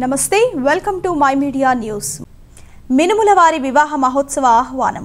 Namaste welcome to my media news. మినుముల వారి వివాహ మహోత్సవ ఆహ్వానం.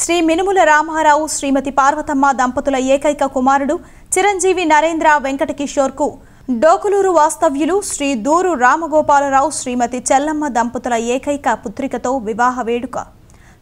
శ్రీ మినుముల రామారావు శ్రీమతి పార్వతమ్మ దంపతుల ఏకైక కుమారుడు చిరంజీవి నరేంద్ర వెంకట కిషోర్కు డోకులూరు వాస్తవ్యులు శ్రీ దూరు రామగోపాలరావు శ్రీమతి చెల్లమ్మ దంపతుల ఏకైక పుత్రికతో వివాహ వేడుక.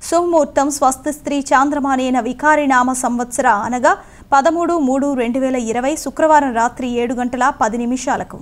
సుముహూర్తం స్వస్తి స్త్రీ చాంద్రమానేన వికారినామ సంవత్సర అనగా పదమూడు మూడు రెండు వేల ఇరవై శుక్రవారం రాత్రి ఏడు గంటల పది నిమిషాలకు.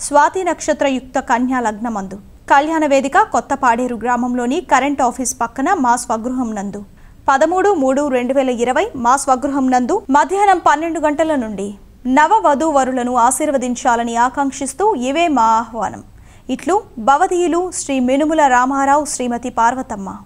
స్వాతి నక్షత్రయుక్త కన్యా లగ్నమందు. కళ్యాణ వేదిక కొత్తపాడేరు గ్రామంలోని కరెంట్ ఆఫీస్ పక్కన మా స్వగృహం నందు. పదమూడు మూడు రెండు వేల ఇరవై మా స్వగృహం నందు మధ్యాహ్నం పన్నెండు గంటల నుండి నవ వధూవరులను ఆశీర్వదించాలని ఆకాంక్షిస్తూ ఇవే మా ఆహ్వానం. ఇట్లు భవధీయులు శ్రీ మినుముల రామారావు శ్రీమతి పార్వతమ్మ.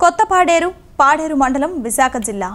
కొత్తపాడేరు పాడేరు మండలం విశాఖ జిల్లా.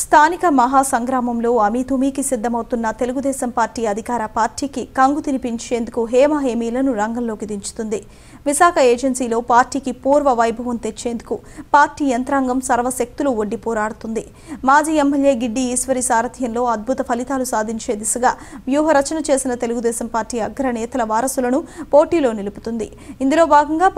స్థానిక మహాసంగ్రామంలో అమీతుమీకి సిద్ధమవుతున్న తెలుగుదేశం పార్టీ అధికార పార్టీకి కంగు తినిపించేందుకు హేమ హేమీలను రంగంలోకి దించుతుంది. విశాఖ ఏజెన్సీలో పార్టీకి పూర్వ వైభవం తెచ్చేందుకు పార్టీ యంత్రాంగం సర్వశక్తులు ఒడ్డి పోరాడుతుంది. మాజీ ఎమ్మెల్యే గిడ్డి ఈశ్వరి సారథ్యంలో అద్భుత ఫలితాలు సాధించే దిశగా వ్యూహరచన చేసిన తెలుగుదేశం పార్టీ అగ్రనేతల వారసులను పోటీలో నిలుపుతుంది. ఇందులో భాగంగా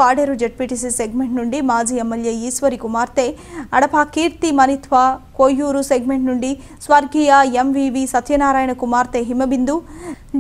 పాడేరు జెడ్పీటీసీ సెగ్మెంట్ నుండి మాజీ ఎమ్మెల్యే ఈశ్వరి కుమార్తె అడపా కీర్తి మణిత్వ కొయ్యూరు సెగ్మెంట్ నుండి స్వర్గీయ ఎంవివి సత్యనారాయణ కుమార్తె హిమబిందు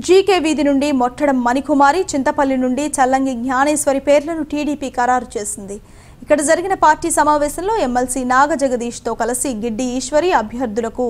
జీకే వీధి నుండి మొట్టడం మణికుమారి చింతపల్లి నుండి చల్లంగి జ్ఞానేశ్వరి పేర్లను టీడీపీ ఖరారు చేసింది. ఇక్కడ జరిగిన పార్టీ సమావేశంలో ఎమ్మెల్సీ నాగ జగదీష్తో కలిసి గిడ్డి ఈశ్వరి అభ్యర్థులకు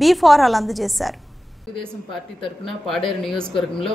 బీ ఫారాలు అందజేశారు. తెలుగుదేశం పార్టీ తరఫున పాడేరు నియోజకవర్గంలో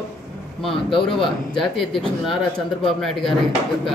మా గౌరవ జాతీయ అధ్యక్షులు నారా చంద్రబాబు నాయుడు గారి యొక్క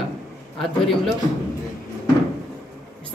ఆధ్వర్యంలో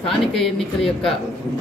స్థానిక ఎన్నికల యొక్క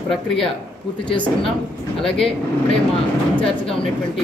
ప్రక్రియ పూర్తి చేసుకున్నాం. అలాగే ఇప్పుడే మా ఇన్ఛార్జ్గా ఉన్నటువంటి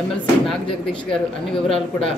ఎమ్మెల్సీ నాగజగదీష్ గారు అన్ని వివరాలు కూడా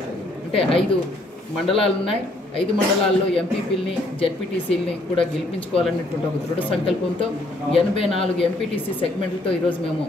అంటే ఐదు మండలాలు ఉన్నాయి. ఐదు మండలాల్లో ఎంపీపీల్ని జెడ్పీటీసీలని కూడా గెలిపించుకోవాలనేటువంటి ఒక దృఢ సంకల్పంతో ఎనభై నాలుగు ఎంపీటీసీ సెగ్మెంట్లతో ఈరోజు మేము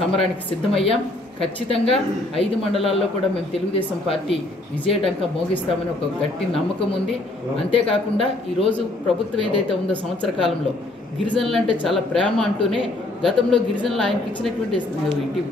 సమరానికి సిద్ధమయ్యాం. ఖచ్చితంగా ఐదు మండలాల్లో కూడా మేము తెలుగుదేశం పార్టీ విజయడంక మోగిస్తామని ఒక గట్టి నమ్మకం ఉంది. అంతేకాకుండా ఈరోజు ప్రభుత్వం ఏదైతే ఉందో సంవత్సర కాలంలో గిరిజనులు అంటే చాలా ప్రేమ అంటూనే గతంలో గిరిజనులు ఆయనకి ఇచ్చినటువంటి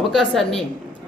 అవకాశాన్ని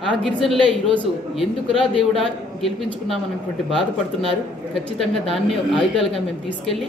ఆ గిరిజనులే ఈరోజు ఎందుకురా దేవుడా గెలిపించుకున్నామన్నటువంటి బాధపడుతున్నారు. ఖచ్చితంగా దాన్ని ఆయుధాలుగా మేము తీసుకెళ్ళి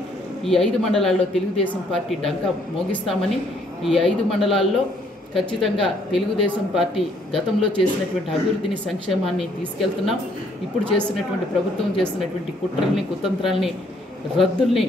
ఈ ఐదు మండలాల్లో తెలుగుదేశం పార్టీ డంకా మోగిస్తామని ఈ ఐదు మండలాల్లో ఖచ్చితంగా తెలుగుదేశం పార్టీ గతంలో చేసినటువంటి అభివృద్ధిని సంక్షేమాన్ని తీసుకెళ్తున్నాం. ఇప్పుడు చేస్తున్నటువంటి ప్రభుత్వం చేస్తున్నటువంటి కుట్రల్ని కుతంత్రాల్ని రద్దుల్ని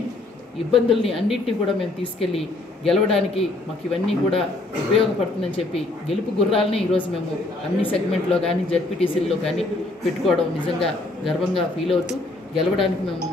ఇబ్బందుల్ని అన్నింటినీ కూడా మేము తీసుకెళ్ళి గెలవడానికి మాకు ఇవన్నీ కూడా ఉపయోగపడుతుందని చెప్పి గెలుపు గుర్రాలని ఈరోజు మేము అన్ని సెగ్మెంట్లో కానీ జడ్పీటీసీల్లో కానీ పెట్టుకోవడం నిజంగా గర్వంగా ఫీల్ అవుతూ గెలవడానికి మేము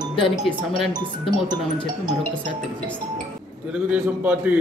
యుద్ధానికి సమరానికి సిద్ధమవుతున్నామని చెప్పి మరొకసారి తెలియజేస్తున్నాం. తెలుగుదేశం పార్టీ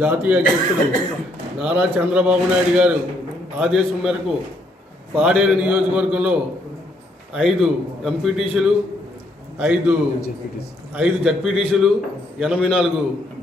జాతీయ అధ్యక్షుడు నారా చంద్రబాబు నాయుడు గారు ఆదేశం మేరకు పాడేరు నియోజకవర్గంలో ఐదు ఎంపీటీసీలు ఐదు ఐదు జడ్పీటీసీలు ఎనభై నాలుగు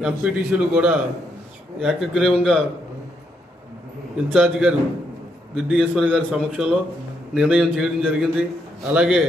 ఎంపీటీసీలు కూడా ఏకగ్రీవంగా ఇన్ఛార్జ్ గారు గిడ్డి గారి సమక్షంలో నిర్ణయం చేయడం జరిగింది. అలాగే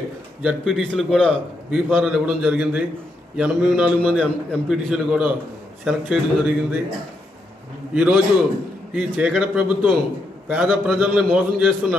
జడ్పీటీసీలు కూడా బీఫారాలు ఇవ్వడం జరిగింది. ఎనభై నాలుగు మంది ఎం ఎంపీటీసీలు కూడా సెలెక్ట్ చేయడం జరిగింది. ఈరోజు ఈ చీకటి ప్రభుత్వం పేద ప్రజల్ని మోసం చేస్తున్న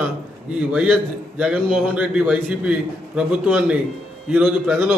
ఈ వైఎస్ జగన్మోహన్ రెడ్డి వైసీపీ ప్రభుత్వాన్ని ఈరోజు ప్రజలు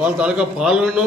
వాళ్ళ తాలూకా పాలనను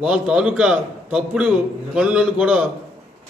వాళ్ళ తాలూకా తప్పుడు పనులను కూడా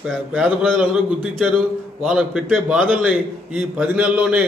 పేద ప్రజలందరూ గుర్తించారు. వాళ్ళకు పెట్టే బాధల్ని ఈ పది నెలల్లోనే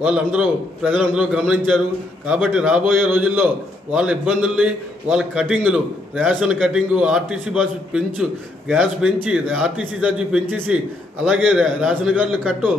వాళ్ళందరూ ప్రజలందరూ గమనించారు. కాబట్టి రాబోయే రోజుల్లో వాళ్ళ ఇబ్బందుల్ని వాళ్ళ కటింగులు రేషన్ కటింగు ఆర్టీసీ బస్ పెంచు గ్యాస్ పెంచి ఆర్టీసీ ఛార్జీ పెంచేసి అలాగే రేషన్ కార్డులు కట్టు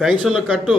పెన్షన్లు కట్టు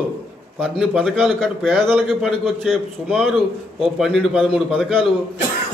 పన్ని పథకాలు కట్టు పేదలకి పనికొచ్చే సుమారు ఓ పన్నెండు పదమూడు పథకాలు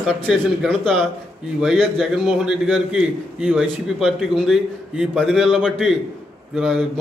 కట్ చేసిన ఘనత ఈ వైఎస్ జగన్మోహన్ రెడ్డి గారికి ఈ వైసీపీ పార్టీకి ఉంది. ఈ పది నెలల బట్టి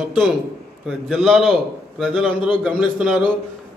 మొత్తం జిల్లాలో ప్రజలందరూ గమనిస్తున్నారు.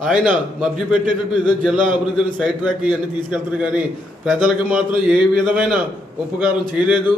ఆయన మభ్యపెట్టేటట్టు ఏదో జిల్లా అభివృద్ధిని సైడ్ ట్రాక్ ఇవన్నీ తీసుకెళ్తారు కానీ ప్రజలకు మాత్రం ఏ విధమైన ఉపకారం చేయలేదు.